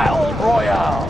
Battle Royale.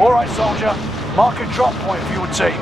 All right, soldier. Mark a drop point for your team.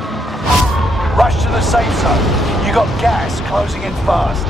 Rush to the safe zone. You got gas closing in fast.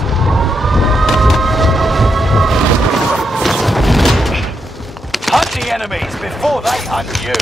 Hunt the enemies before they hunt you.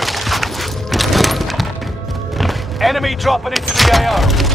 Enemy dropping into the AO.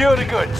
Secure the goods.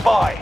Nearby.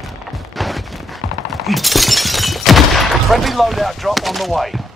Friendly loadout drop on the way.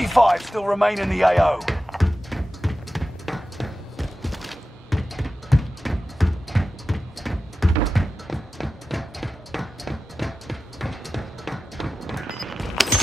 Twenty-five still remain in the AO.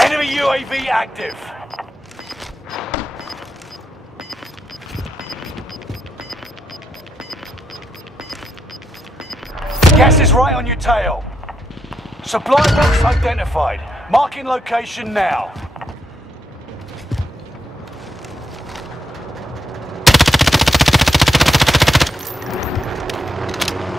Enemy UAV active. Gas is right on your tail. Supply box identified. Marking location now.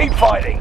Keep fighting.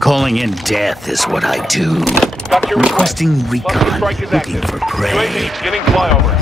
Calling in death is what I do. Requesting request. Recon, looking for prey. UAV beginning flyover.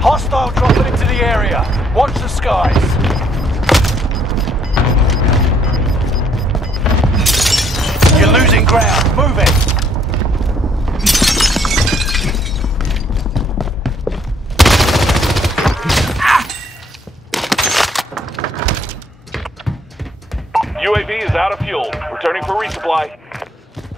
Hostile dropping into the area. Watch the skies.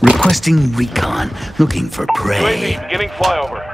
Requesting recon, looking for prey. UAV beginning flyover.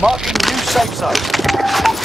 Marking new safe zone.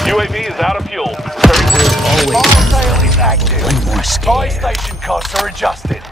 UAV is out of fuel. Always Fire sale is active. one more scare. station costs are adjusted.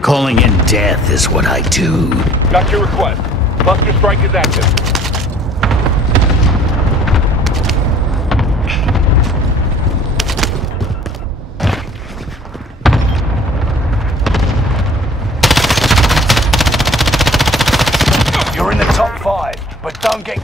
Calling in death is what I do. Got your request. Cluster strike is active.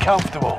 Comfortable.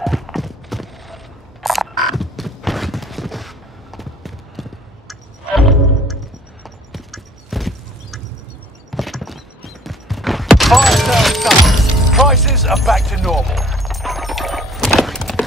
Fire sale done. Prices are back to normal.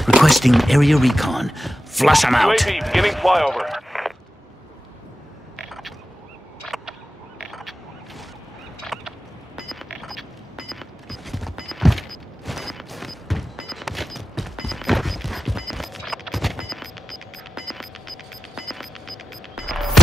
Requesting area recon. Flush them out. UAV beginning flyover.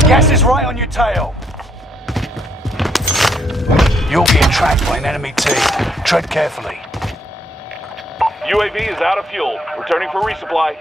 Gas is right on your tail. You'll be entrapped by an enemy team. Tread carefully. UAV is out of fuel. Returning for resupply.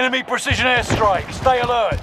Enemy precision airstrike. Stay alert.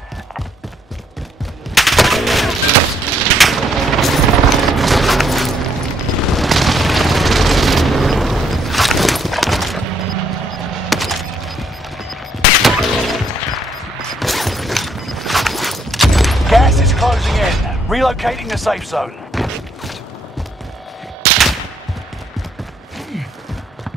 Gas is closing in. Relocating the safe zone.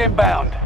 Inbound.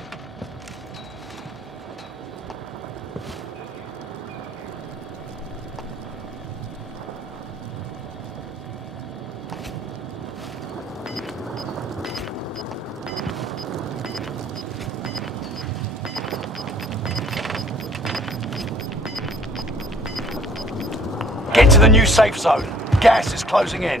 The new safe zone. Gas is closing in.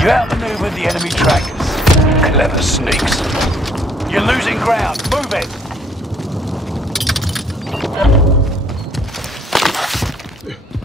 You outmaneuvered the enemy trackers. Clever sneaks. You're losing ground. Move it. Gas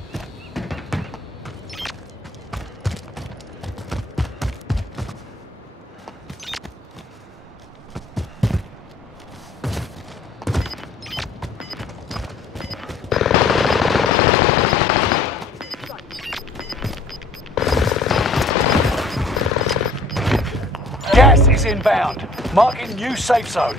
inbound. Marking new safe zone.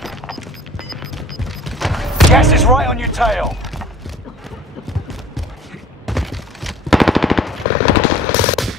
Gas is right on your tail.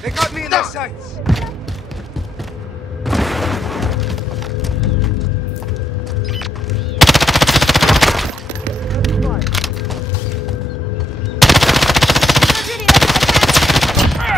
They got me in their sights.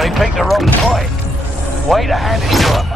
They picked the wrong fight. Way to hand it to them.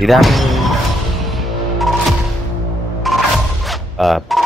See that? Uh,